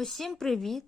Усім привіт!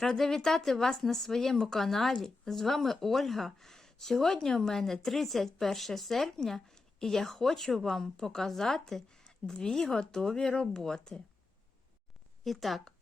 Рада вітати вас на своєму каналі. З вами Ольга. Сьогодні у мене 31 серпня і я хочу вам показати дві готові роботи. І так,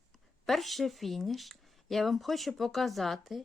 перший фініш я вам хочу показати.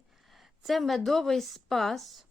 Це медовий спас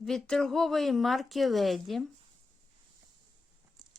від торгової марки Леді.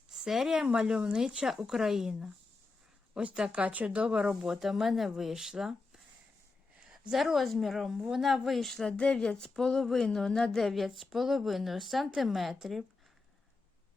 Серія Мальовнича Україна. Ось така чудова робота в мене вийшла. За розміром вона вийшла 9,5 на 9,5 см.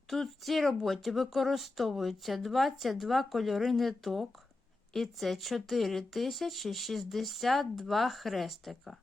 Тут в цій роботі використовується 22 кольори ниток, і це 4062 хрестика.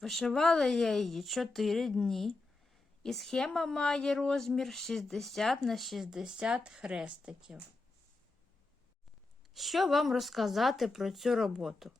Вишивала я її 4 дні, і схема має розмір 60 на 60 хрестиків. Що вам розказати про цю роботу?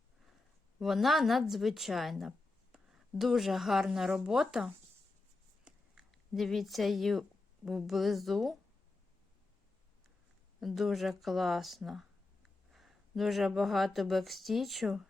Вона надзвичайна, дуже гарна робота. Дивіться її вблизу. Дуже класна. Дуже багато бекстічу.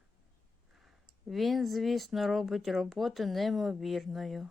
Він, звісно, робить роботу неймовірною.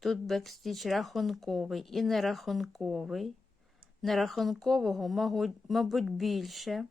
Тут бекстіч рахунковий і нерахунковий. Нерахункового, мабуть, більше.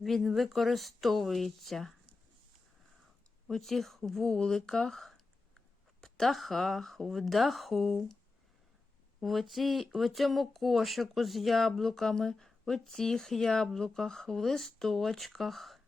Він використовується у цих вуликах, в птахах, в даху, в, оцій, в цьому кошику з яблуками, у цих яблуках, в листочках.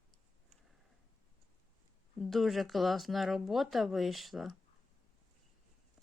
Дуже класна робота вийшла.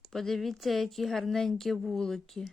Подивіться, які гарненькі вулики.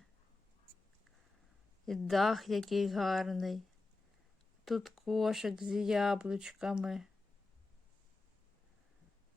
І дах який гарний. Тут кошик з яблучками.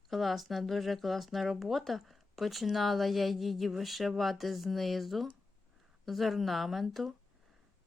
Класна, дуже класна робота. Починала я її вишивати знизу, з орнаменту.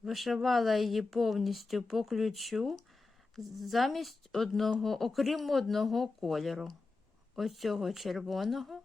Вишивала її повністю по ключу замість одного, окрім одного кольору. Оцього червоного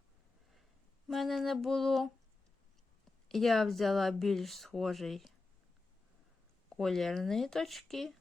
в мене не було. Я взяла більш схожий колір ниточки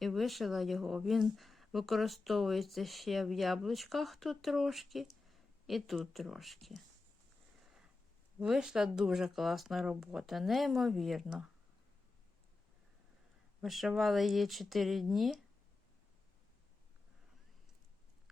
і вишила його. Він використовується ще в яблучках тут трошки і тут трошки. Вийшла дуже класна робота, неймовірно. Вишивала її 4 дні.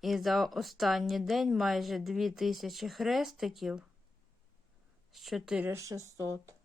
І за останній день майже 2000 хрестиків з 4600.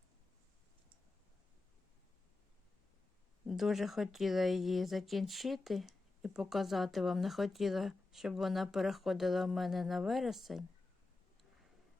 Дуже хотіла її закінчити і показати вам. Не хотіла, щоб вона переходила в мене на вересень.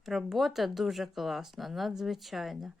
Робота дуже класна, надзвичайна.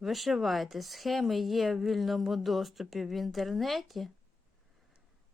Вишивайте. Схеми є в вільному доступі в інтернеті.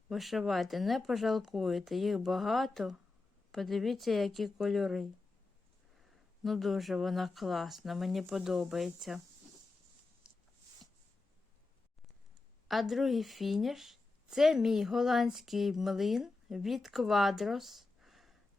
Вишивайте, не пожалкуєте, їх багато. Подивіться, які кольори. Ну, дуже вона класна, мені подобається. А другий фініш це мій голландський млин від Квадрос.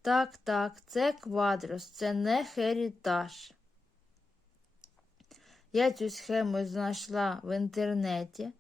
Так, так, це Квадрос, це не Херітаж. Я цю схему знайшла в інтернеті.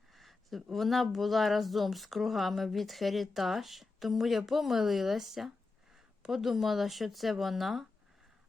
Вона була разом з кругами від Херітаж, тому я помилилася, подумала, що це вона,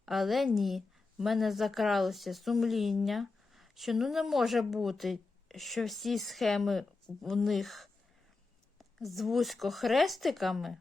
але ні, в мене закралося сумління, що ну не може бути, що всі схеми у них з вузько хрестиками,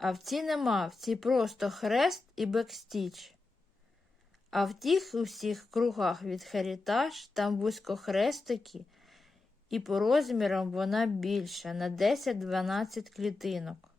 а в ці нема, в ці просто хрест і бекстіч. А в тих усіх кругах від Херітаж там вузько хрестики, і по розмірам вона більша на 10-12 клітинок.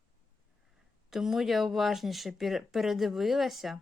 Тому я уважніше передивилася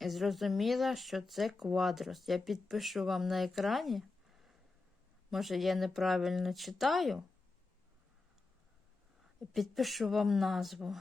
і зрозуміла, що це квадрос. Я підпишу вам на екрані. Може, я неправильно читаю. Підпишу вам назву.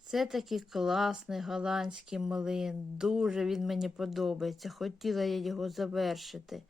Це такий класний голландський млин. Дуже він мені подобається. Хотіла я його завершити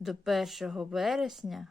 до 1 вересня,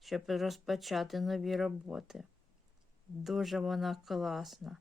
щоб розпочати нові роботи. Дуже вона класна.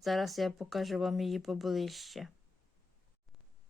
Зараз я покажу вам її поближче.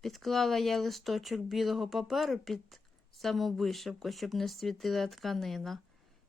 Підклала я листочок білого паперу під саму вишивку, щоб не світила тканина.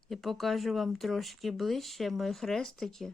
І покажу вам трошки ближче мої хрестики.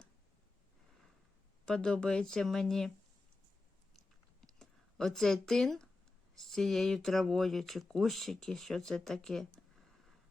Подобається мені оцей тин з цією травою чи кущики, що це таке.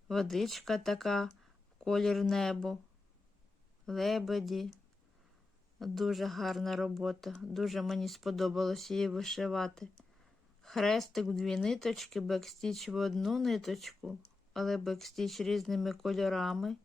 Водичка така колір небу, лебеді. Дуже гарна робота. Дуже мені сподобалось її вишивати. Хрестик в дві ниточки, бекстіч в одну ниточку, але бекстіч різними кольорами.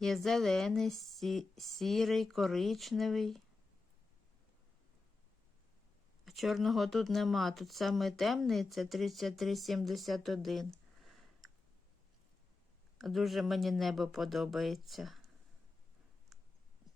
Є зелений, сі- сірий, коричневий. Чорного тут нема. Тут саме темний це 3371. Дуже мені небо подобається.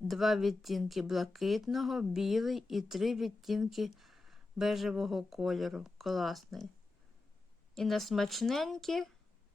Два відтінки блакитного, білий і три відтінки бежевого кольору. Класний. І на смачненьке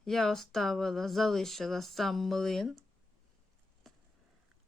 я оставила, залишила сам млин.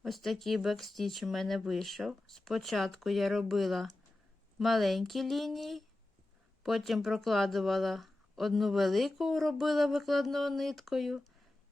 Ось такий бекстіч у мене вийшов. Спочатку я робила маленькі лінії, потім прокладувала одну велику, робила викладною ниткою,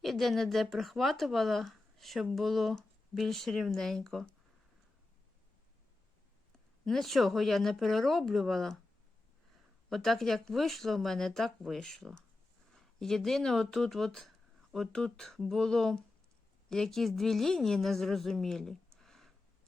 і де-не-де прихватувала, щоб було більш рівненько. Нічого я не перероблювала. Отак, як вийшло в мене, так вийшло. Єдине, отут, от, отут було якісь дві лінії незрозумілі.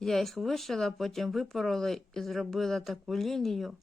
Я їх вишила, потім випорола і зробила таку лінію.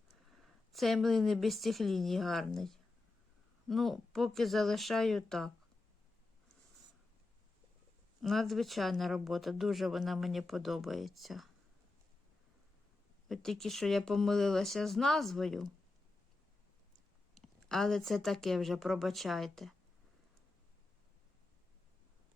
Цей млин і без цих ліній гарний. Ну, поки залишаю так. Надзвичайна робота, дуже вона мені подобається. От тільки що я помилилася з назвою, але це таке вже пробачайте.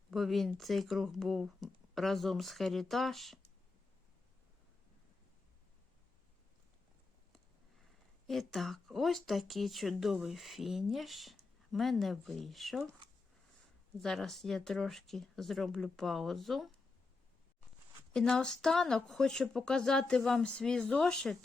Бо він цей круг був разом з Херітаж. І так, ось такий чудовий фініш в мене вийшов. Зараз я трошки зроблю паузу. І наостанок хочу показати вам свій зошит,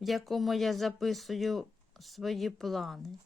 в якому я записую свої плани.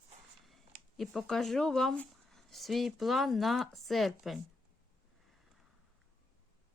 І покажу вам свій план на серпень.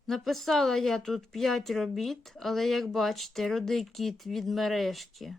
Написала я тут 5 робіт, але, як бачите, родий кіт від мережки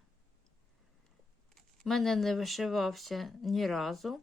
мене не вишивався ні разу.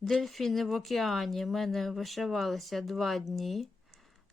Дельфіни в океані в мене вишивалися два дні.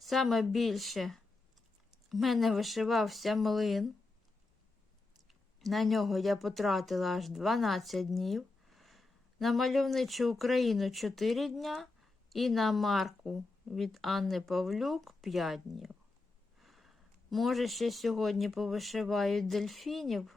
Саме більше в мене вишивався млин. На нього я потратила аж 12 днів. На мальовничу Україну 4 дня і на марку від Анни Павлюк 5 днів. Може, ще сьогодні повишивають дельфінів,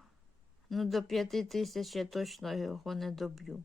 ну до 5 тисяч я точно його не доб'ю.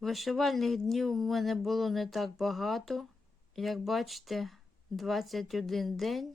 Вишивальних днів у мене було не так багато. Як бачите, 21 день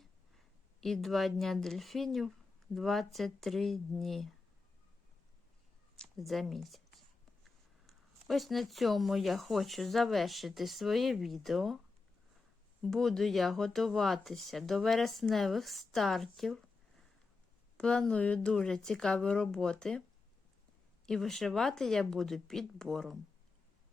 і 2 дня дельфінів 23 дні за місяць. Ось на цьому я хочу завершити своє відео. Буду я готуватися до вересневих стартів. Планую дуже цікаві роботи. І вишивати я буду підбором.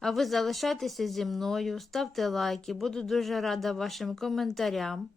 А ви залишайтеся зі мною, ставте лайки, буду дуже рада вашим коментарям.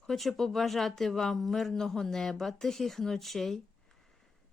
Хочу побажати вам мирного неба, тихих ночей,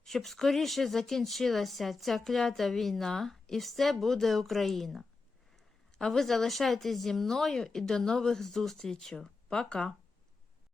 щоб скоріше закінчилася ця клята війна і все буде Україна. А ви залишайтесь зі мною і до нових зустрічей. Пока!